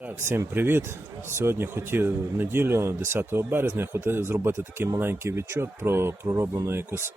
Так, всім привіт. Сьогодні хотів в неділю, 10 березня, хотів зробити такий маленький відчот про пророблену якусь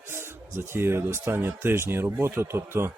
за ті останні тижні роботу. Тобто,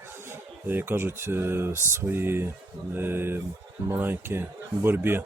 як кажуть, е, свої е, маленькі боротьбі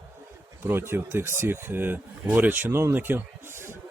проти тих всіх е, горе чиновників.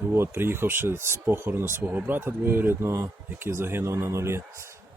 От, приїхавши з похорону свого брата двоюрідного, який загинув на нулі.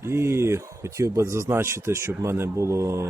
І хотів би зазначити, щоб в мене було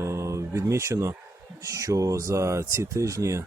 відмічено, що за ці тижні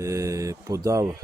е, подав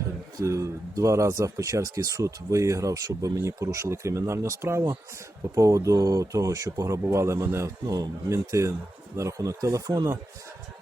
два рази в Печерський суд виграв, щоб мені порушили кримінальну справу по поводу того, що пограбували мене ну, мінти на рахунок телефона.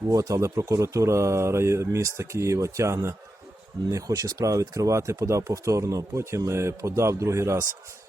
От, але прокуратура міста Києва тягне, не хоче справу відкривати, подав повторно. Потім е, подав другий раз е,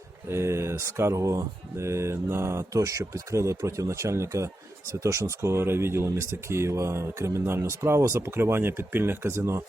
скаргу е, на те, що підкрили проти начальника Святошинського райвідділу міста Києва кримінальну справу за покривання підпільних казино.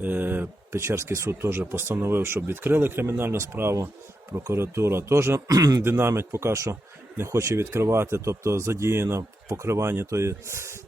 Е, Печерський суд теж постановив, щоб відкрили кримінальну справу. Прокуратура теж динамить поки що не хоче відкривати, тобто задіяно покривання тої,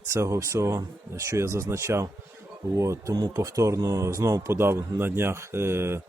цього всього, що я зазначав. От, тому повторно знову подав на днях е,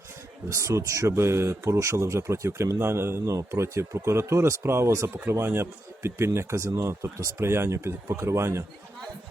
суд, щоб порушили вже проти кримінальної ну, проти прокуратури справу за покривання підпільних казино, тобто сприянню під покриванню.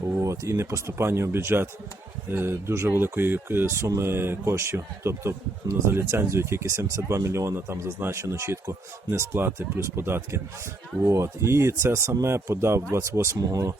От, і не поступанню в бюджет е, дуже великої е, суми коштів. Тобто ну, за ліцензію тільки 72 мільйони там зазначено чітко не сплати плюс податки. От. І це саме подав 28 е,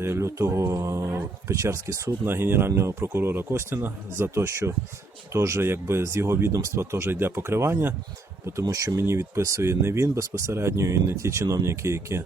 лютого Печерський суд на генерального прокурора Костіна за те, що теж якби з його відомства теж йде покривання, тому що мені відписує не він безпосередньо і не ті чиновники, які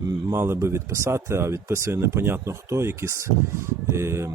мали би відписати, а відписує непонятно хто, якісь е,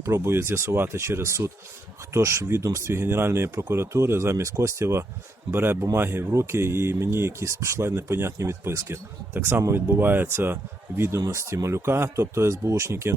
пробує з'ясувати через суд, хто ж в відомстві Генеральної прокуратури замість Костєва бере бумаги в руки і мені якісь пішли непонятні відписки. Так само відбувається відомості малюка, тобто СБУшників.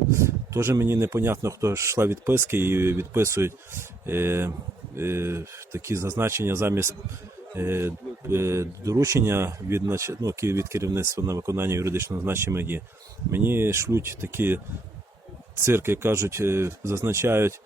Теж мені непонятно, хто йшла відписки і відписують е, е, такі зазначення замість. е, е, Доручення від ну, від керівництва на виконання юридичного значення. Мені шлють такі цирки кажуть, е, зазначають,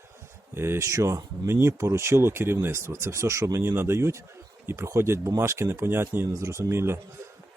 е, що мені поручило керівництво. Це все, що мені надають, і приходять бумажки непонятні, незрозумілі,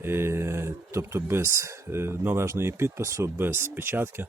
е, тобто без належної підпису, без печатки.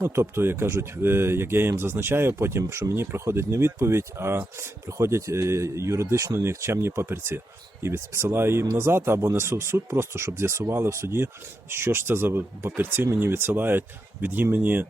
Ну, тобто, як кажуть, як я їм зазначаю, потім, що мені приходить не відповідь, а приходять юридично нікчемні папірці. І відсилаю їм назад або несу в суд, просто щоб з'ясували в суді, що ж це за папірці мені відсилають від імені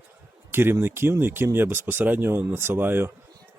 керівників, яким я безпосередньо надсилаю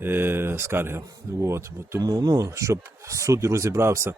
е, скарги. От. Тому, ну, щоб суд розібрався,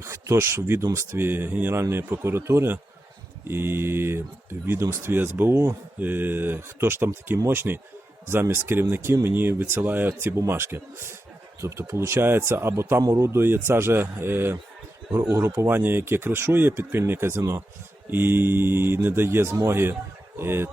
хто ж в відомстві Генеральної прокуратури і в відомстві СБУ, е, хто ж там такий мощний, замість керівників мені відсилає ці бумажки. Тобто, виходить, або там орудує це же е, угрупування, яке кришує підпільне казино і не дає змоги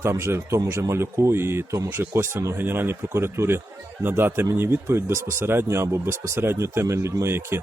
там же тому же малюку і тому же Костяну Генеральній прокуратурі надати мені відповідь безпосередньо або безпосередньо тими людьми, які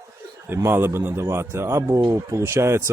мали би надавати. Або виходить,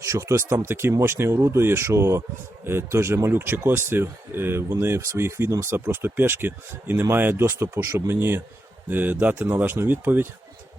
що хтось там такий мощний орудує, що е, той же малюк чи Костів, е, вони в своїх відомствах просто пешки і немає доступу, щоб мені е, дати належну відповідь.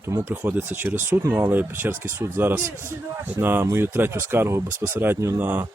Тому приходиться через суд. Ну але Печерський суд зараз на мою третю скаргу безпосередньо на е,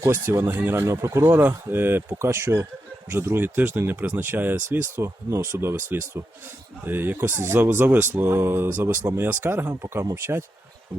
Костєва, на генерального прокурора. е, Поки що вже другий тиждень не призначає слідство, ну судове слідство. Е, Якось зав- зависло, зависла моя скарга, поки мовчать.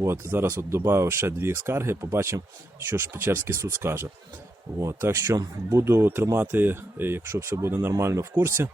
От, зараз от додав ще дві скарги, побачимо, що ж Печерський суд скаже. От, так що буду тримати, е, якщо все буде нормально в курсі,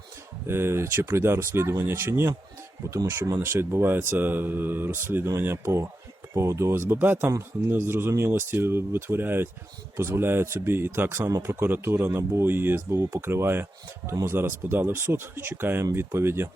е, чи пройде розслідування чи ні, бо тому що в мене ще відбувається е, розслідування по поводу ОСББ, там незрозумілості витворяють, дозволяють собі, і так само прокуратура НАБУ і СБУ покриває. Тому зараз подали в суд, чекаємо відповіді.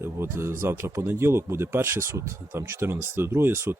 От е, завтра понеділок буде перший суд, там 14 другий суд.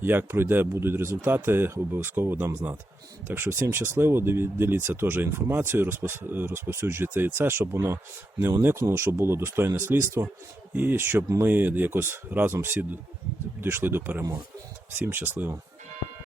Як пройде, будуть результати, обов'язково дам знати. Так що всім щасливо, діліться теж інформацією, розповсюджуйте і це, щоб воно не уникнуло, щоб було достойне слідство, і щоб ми якось разом всі дійшли до перемоги. Всім щасливо.